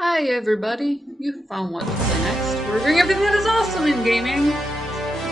Hi everybody, you found what to play next. We're doing everything that is awesome in gaming,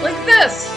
like this!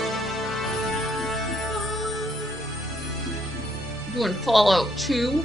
Doing Fallout 2.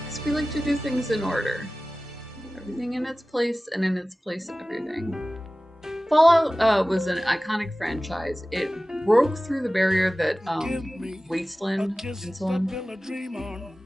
Because we like to do things in order. Everything in its place, and in its place everything. Fallout uh, was an iconic franchise. It broke through the barrier that um, Wasteland and so on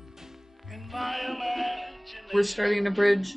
we're starting a bridge.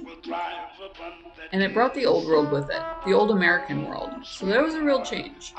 And it brought the old world with it, the old American world. So there was a real change.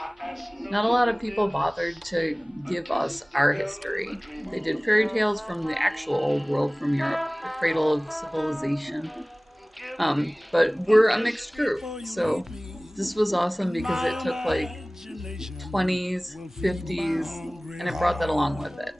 Not a lot of people bothered to give us our history. They did fairy tales from the actual old world from Europe, the cradle of civilization. Um, but we're a mixed group, so this was awesome because it took like 20s, 50s, and it brought that along with it.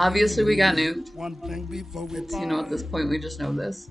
Obviously, we got nuked. It's, you know, at this point, we just know this.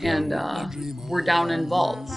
And uh, we're down in vaults.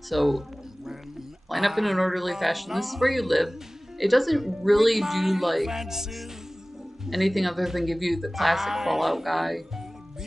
So, line up in an orderly fashion. This is where you live. It doesn't really do, like, anything other than give you the classic Fallout guy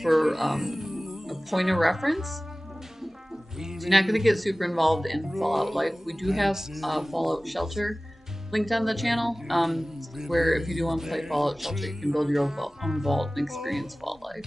for um, a point of reference. You're not going to get super involved in Fallout life. We do have uh, Fallout Shelter linked on the channel, um, where if you do want to play Fallout Shelter, you can build your own vault, and experience Vault Life.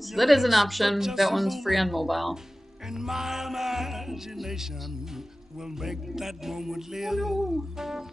So that is an option. That one's free on mobile. And my imagination will make that moment live. Oh, no.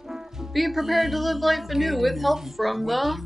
Be prepared to live life anew with help from the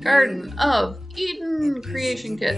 Garden of Eden Creation Kit.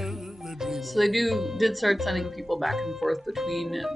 So they do did start sending people back and forth between the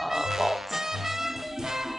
uh, vaults.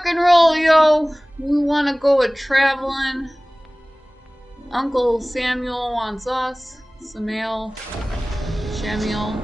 Rock and roll, yo! We want to go a traveling. Uncle Samuel wants us. Samuel. Samuel.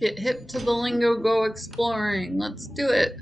Get hip to the lingo, go exploring. Let's do it.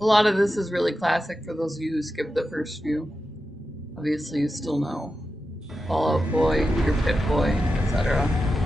A lot of this is really classic for those of you who skipped the first few. Obviously, you still know. Fallout Boy, your Pit Boy, etc.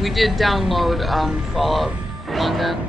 We did download um, Fallout London,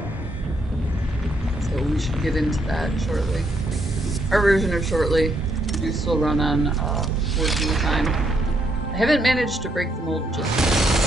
so we should get into that shortly. Our version of shortly do still run on uh, working time. I haven't managed to break the mold just yet.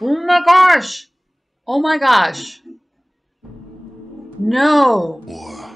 Oh my gosh! Oh my gosh! No! War.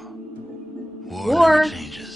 War, War. changes.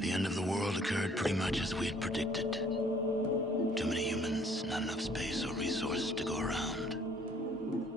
The end of the world occurred pretty much as we had predicted. Too many humans, not enough space or resources to go around.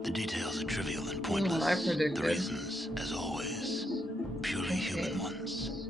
The details are trivial and pointless. Predicted. The reasons, as always, purely human ones.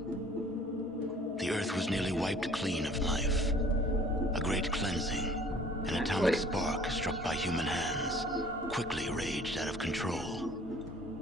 The Earth was nearly wiped clean of life. A great cleansing, an atomic Wait. spark struck by human hands, quickly raged out of control.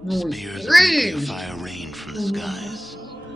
Spears of fire rained from the skies.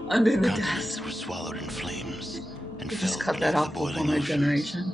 Under the desk. were swallowed in flames and We fell just cut that off before boiling my generation.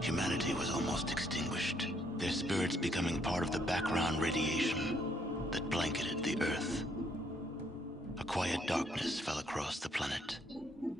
Humanity was almost extinguished, their spirits becoming part of the background radiation that blanketed the Earth. A quiet darkness fell across the planet,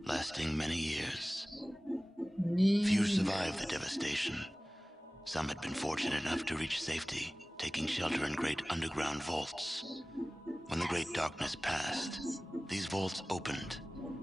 lasting many years. Few survived the devastation. Some had been fortunate enough to reach safety, taking shelter in great underground vaults. When the great darkness passed, these vaults opened,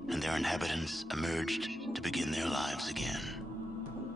and their inhabitants emerged to begin their lives again.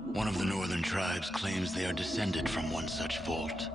One of the northern tribes claims they are descended from one such vault.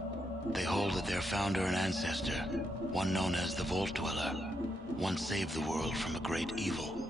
They hold that their founder and ancestor, one known as the Vault Dweller, once saved the world from a great evil.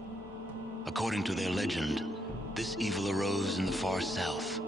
According to their legend, this evil arose in the far south.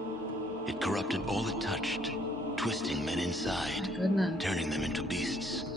It corrupted all it touched, twisting men inside, turning them into beasts.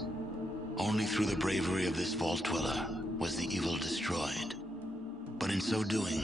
Only through the bravery of this vault dweller was the evil destroyed. But in so doing,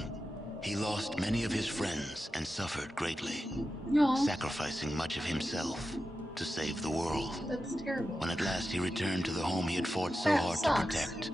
he lost many of his friends and suffered greatly, No, sacrificing much of himself to save the world. that's terrible. When at last he returned to the home he had fought so That hard sucks. to protect,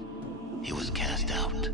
he was cast out,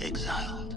exiled.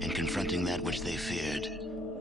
In confronting that which they feared,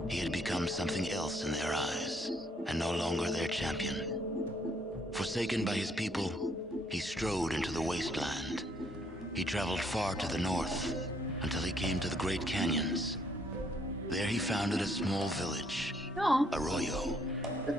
he had become something else in their eyes, and no longer their champion. Forsaken by his people, he strode into the wasteland. He traveled far to the north, until he came to the Great Canyons. There he founded a small village, Arroyo,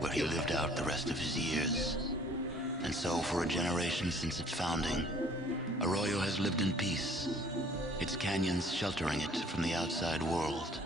where he lived out the rest of his years. And so, for a generation since its founding, Arroyo has lived in peace, its canyons sheltering it from the outside world.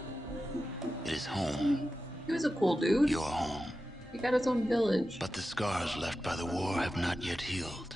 It is home, he was a cool dude. your home. He got his own village. But the scars left by the war have not yet healed,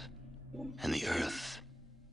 and the earth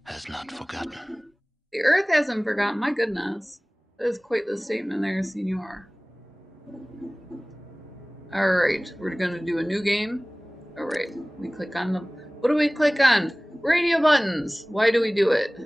has not forgotten. The Earth hasn't forgotten. My goodness. That is quite the statement there, Senor. Alright, we're gonna do a new game. Alright, we click on the. What do we click on? Radio buttons! Why do we do it?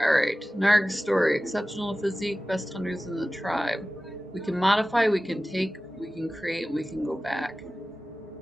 Alright, Narg's story. Exceptional physique, best hunters in the tribe. We can modify, we can take, we can create, we can go back.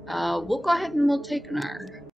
Uh, we'll go ahead and we'll take Narg.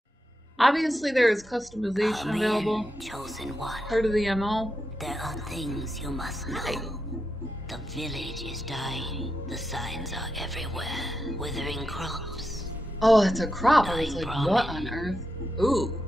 Obviously, there is customization Come available. in, chosen one. Part of the MO. There are things you must know. Hi. The village is dying. The signs are everywhere. Withering crops. Oh, it's a crop. I was Dying like, what on earth? Ooh.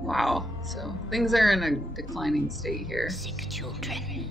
Wow. So things are in a declining state here. Sick children.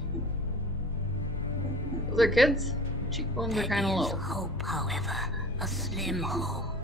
Those are kids. Cheekbones are There kind of low. hope, however. A slim hope.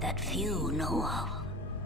That few know of.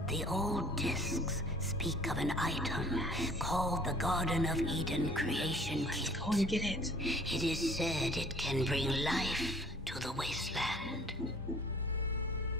The old discs speak of an item called the Garden of Eden Creation Kit. And get it. It is said it can bring life to the wasteland.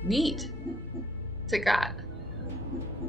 Neat. What's it got?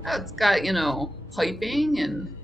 Oh, it's got, you know, piping and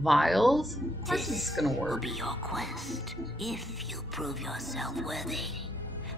vials. Course it's gonna work? Will be your quest if you prove yourself worthy.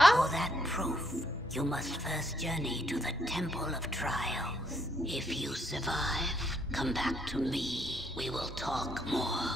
Oh. For Oh, that proof, you must first journey to the Temple of Trials. If you survive, come back to me. We will talk more.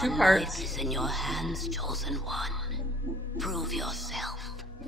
two life parts. is in your hands, chosen one. Prove yourself.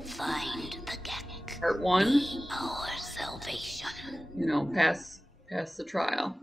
Find the GECK. Part one, Be our salvation. you know, pass pass the trial.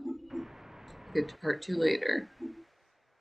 Get to part two later.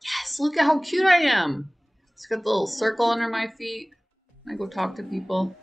Yes, look at how cute I am. It's got the little circle under my feet. I go talk to people.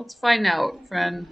Let's find out, friend.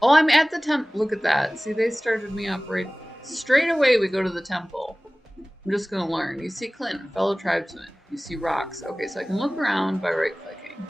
Oh, I'm at the temple. Look at that. See, they started me up right straight away. We go to the temple. I'm just gonna learn. You see Klint, fellow tribesman. You see rocks. Okay, so I can look around by right clicking.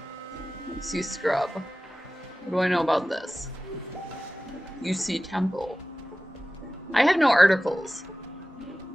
You see scrub. What do I know about this? You see temple. I have no articles.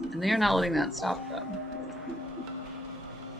And they are not letting that stop them.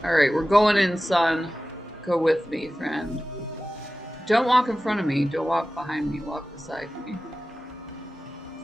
Alright, we're going in, son. Go with me, friend. Don't walk in front of me. Don't walk behind me. Walk beside me.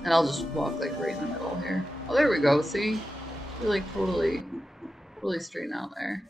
And I'll just walk like right in the middle here. Oh, there we go. See? We're like totally, totally straight out there.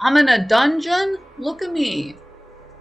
I'm in a dungeon? Look at me.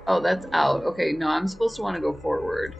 Oh, that's out. Okay, no, I'm supposed to want to go forward.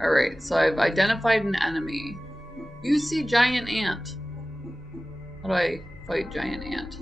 Alright, so I've identified an enemy. You see giant ant. How do I fight giant ant?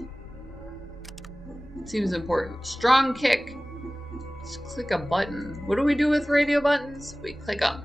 It Seems important. Strong kick. Just click a button. What do we do with radio buttons? We click them.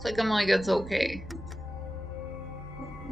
Click them like it's okay.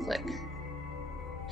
Click.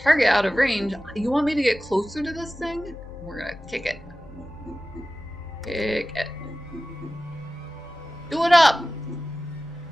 Target out of range. You want me to get closer to this thing? We're gonna kick it. Kick it. Do it up!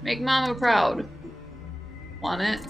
Make mama proud. Want it?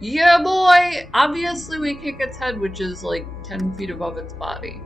Yeah, boy! Obviously, we kick its head, which is like 10 feet above its body.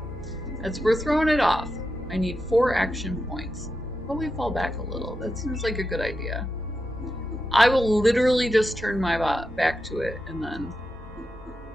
As we're throwing it off, I need four action points. We fall back a little. That seems like a good idea. I will literally just turn my ba- back to it and then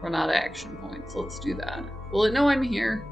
run out of action points. Let's do that. Will it know I'm here?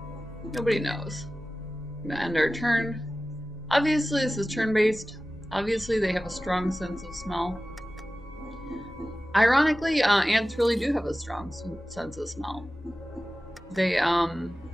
Nobody knows. I'm gonna end our turn. Obviously, this is turn based. Obviously, they have a strong sense of smell. Ironically, uh, ants really do have a strong sense of smell. They, um,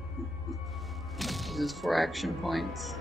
uses four action points.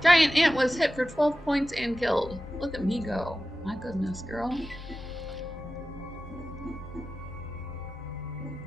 Giant ant was hit for 12 points and killed. Look at me go. My goodness, girl.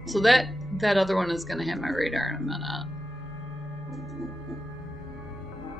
So that that other one is gonna hit my radar in a minute.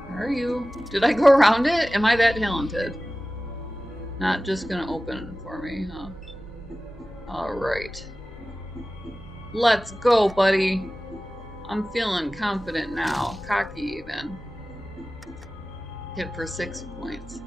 Where are you? Did I go around it? Am I that talented? Not just gonna open for me, huh? Alright. Let's go, buddy. I'm feeling confident now. Cocky even. Hit for six points.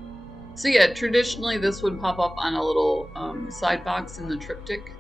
So yeah, traditionally this would pop up on a little um, side box in the triptych.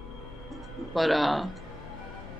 But uh,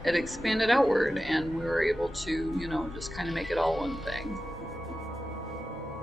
it expanded outward and we were able to, you know, just kind of make it all one thing.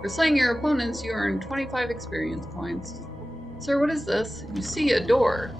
For slaying your opponents, you earn 25 experience points. Sir, what is this? You see a door.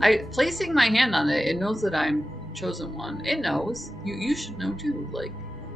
I placing my hand on it, it knows that I'm chosen one. It knows. You you should know too. Like,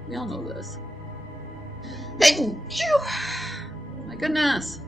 we all know this. Thank you! My goodness.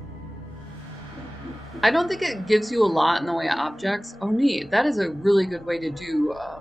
I don't think it gives you a lot in the way of objects. Oh, neat. That is a really good way to do uh,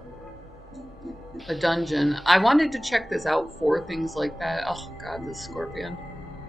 a dungeon. I wanted to check this out for things like that. Oh, God, this scorpion.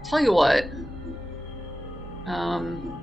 Tell you what. Um,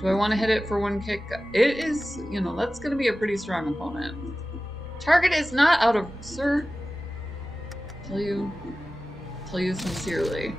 do I want to hit it for one kick? It is, you know, that's going to be a pretty strong opponent. Target is not out of... Sir? Tell you... Tell you sincerely.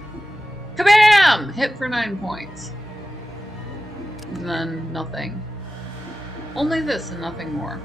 Kabam! Hit for nine points. And then nothing. Only this and nothing more.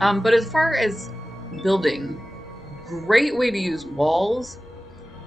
Um, but as far as building, great way to use walls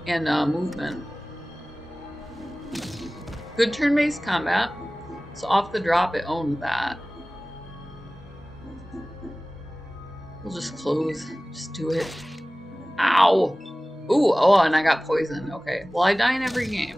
and uh, movement. Good turn-based combat. So off the drop, it owned that. We'll just close. Just do it. Ow! Ooh, oh, and I got poisoned. Okay. Well, I die in every game.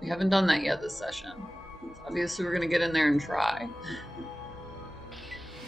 We haven't done that yet this session. Obviously, we're gonna get in there and try.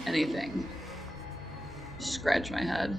Anything. Scratch my head.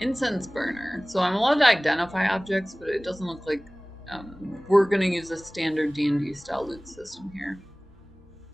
Incense burner. So I'm allowed to identify objects, but it doesn't look like um, we're gonna use a standard D&D style loot system here.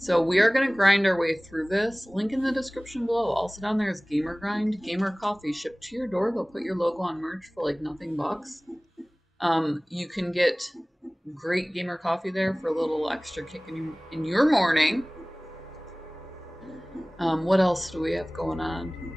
So we are going to grind our way through this. Link in the description below. Also down there is Gamer Grind. Gamer Coffee shipped to your door. They'll put your logo on merch for like nothing bucks. Um, you can get great Gamer Coffee there for a little extra kick in, in your morning. Um, what else do we have going on?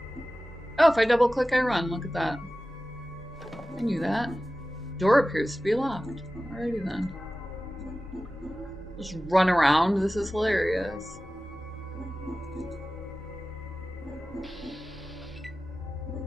Oh, if I double click, I run. Look at that. I knew that. Door appears to be locked. Alrighty then. Just run around. This is hilarious.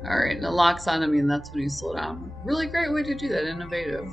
Alright, and it locks on me and that's when you slow down. Really great way to do that, innovative.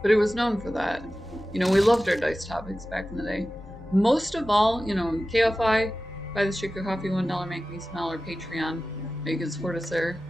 But it was known for that. You know, we loved our dice topics back in the day. Most of all, you know, Ko-Fi, buy the Shaker Coffee, $1 make me smell, or Patreon, you can support us there.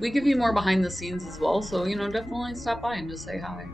We give you more behind the scenes as well, so, you know, definitely stop by and just say hi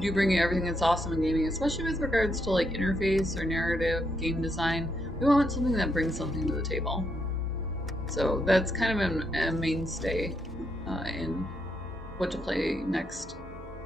do bring you everything that's awesome in gaming, especially with regards to like interface or narrative, game design. We want something that brings something to the table. So that's kind of a, a mainstay uh, in what to play next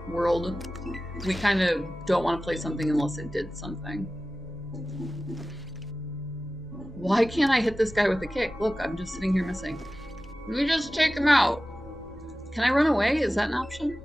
world. We kind of don't want to play something unless it did something. Why can't I hit this guy with a kick? Look, I'm just sitting here missing. Let me just take him out. Can I run away? Is that an option?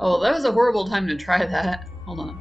Oh, that was a horrible time to try that. Hold on.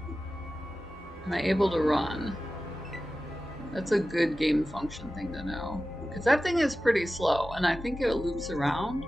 Am I able to run? That's a good game function thing to know. Because that thing is pretty slow, and I think it loops around.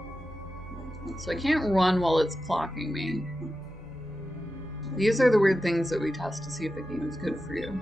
So I can't run while it's clocking me. These are the weird things that we test to see if the game is good for you.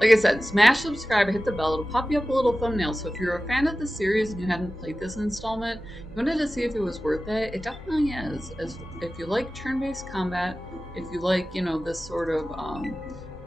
Like I said, smash subscribe, hit the bell, it'll pop you up a little thumbnail. So if you're a fan of the series and you hadn't played this installment, you wanted to see if it was worth it, it definitely is. As if you like turn-based combat, if you like, you know, this sort of um,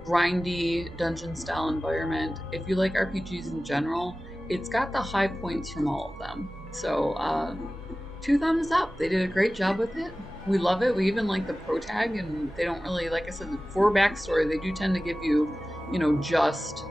grindy dungeon style environment, if you like RPGs in general, it's got the high points from all of them. So uh, two thumbs up. They did a great job with it. We love it. We even like the pro tag, and they don't really, like I said, for backstory, they do tend to give you you know, just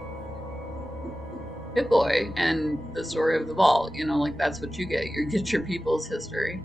Hit-Boy and the story of the vault. You know, like that's what you get. You get your people's history.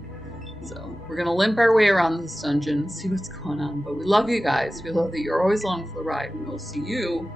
So we're gonna limp our way around this dungeon, and see what's going on. But we love you guys. We love that you're always along for the ride, and we'll see you,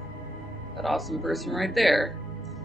that awesome person right there,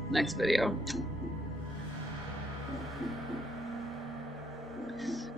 next video.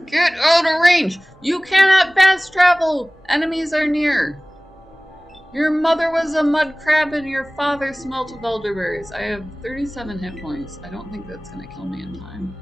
Get out of range! You cannot fast travel! Enemies are near! Your mother was a mud crab and your father smelt of elderberries. I have 37 hit points. I don't think that's going to kill me in time.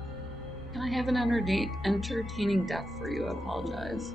Can I have an entertaining death for you? I apologize.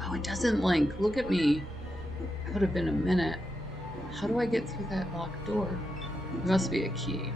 Oh, it doesn't link. Look at me. That would have been a minute. How do I get through that locked door? There must be a key.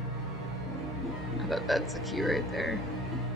I bet that's a key right there.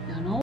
You know?